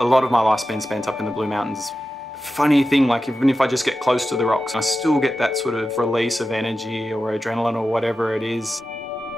A lot of my life's been spent up in the Blue Mountains. Funny thing, like even if I just get close to the rocks, I still get that sort of release of energy or adrenaline or whatever it is.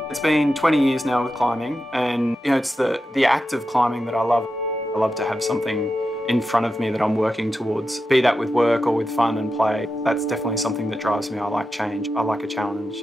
It's been 20 years now with climbing and you know it's the, the act of climbing that I love. I love to have something in front of me that I'm working towards, be that with work or with fun and play. That's definitely something that drives me. I like change. I like a challenge.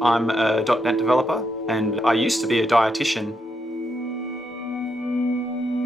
I'm a .NET developer and I used to be a dietitian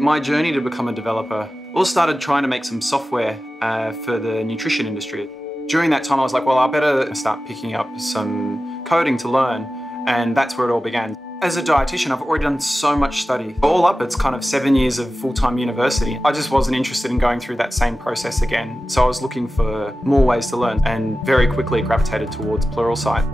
my journey to become a developer all started trying to make some software uh, for the nutrition industry. During that time, I was like, well, I better start picking up some coding to learn, and that's where it all began. As a dietitian, I've already done so much study. All up, it's kind of seven years of full-time university. I just wasn't interested in going through that same process again. So I was looking for more ways to learn and very quickly gravitated towards Pluralsight.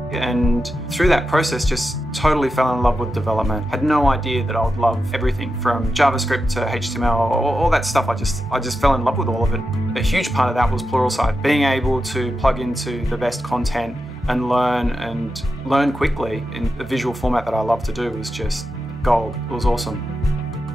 And through that process, just totally fell in love with development. Had no idea that I would love everything from JavaScript to HTML, all, all that stuff. I just, I just fell in love with all of it. A huge part of that was Pluralsight. Being able to plug into the best content and learn and learn quickly in a visual format that I love to do was just gold. It was awesome.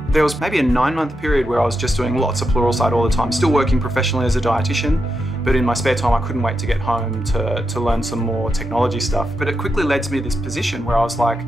There was maybe a nine month period where I was just doing lots of Pluralsight all the time, still working professionally as a dietitian, but in my spare time I couldn't wait to get home to, to learn some more technology stuff. But it quickly led to me this position where I was like,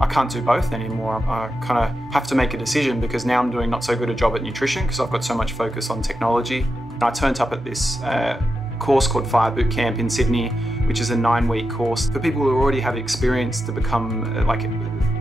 I can't do both anymore. I kind of have to make a decision because now I'm doing not so good a job at nutrition because I've got so much focus on technology. I turned up at this uh, course called Fire Boot Camp in Sydney which is a nine-week course for people who already have experience to become uh, like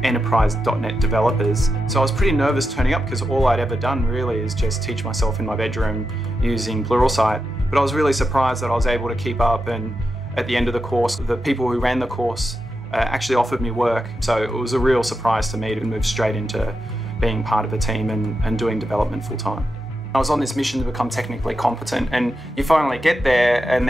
enterprise.NET developers. So I was pretty nervous turning up because all I'd ever done really is just teach myself in my bedroom using Pluralsight. But I was really surprised that I was able to keep up and at the end of the course, the people who ran the course uh, actually offered me work. So it was a real surprise to me to move straight into being part of a team and, and doing development full time. I was on this mission to become technically competent and you finally get there and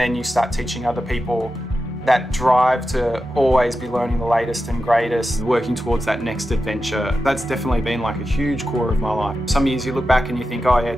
then you start teaching other people that drive to always be learning the latest and greatest, working towards that next adventure. That's definitely been like a huge core of my life. Some years you look back and you think, oh yeah,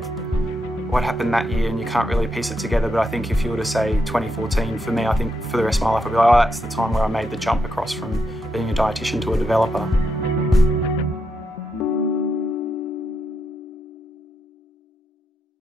what happened that year and you can't really piece it together but I think if you were to say 2014 for me I think for the rest of my life I'd be like oh that's the time where I made the jump across from being a dietitian to a developer.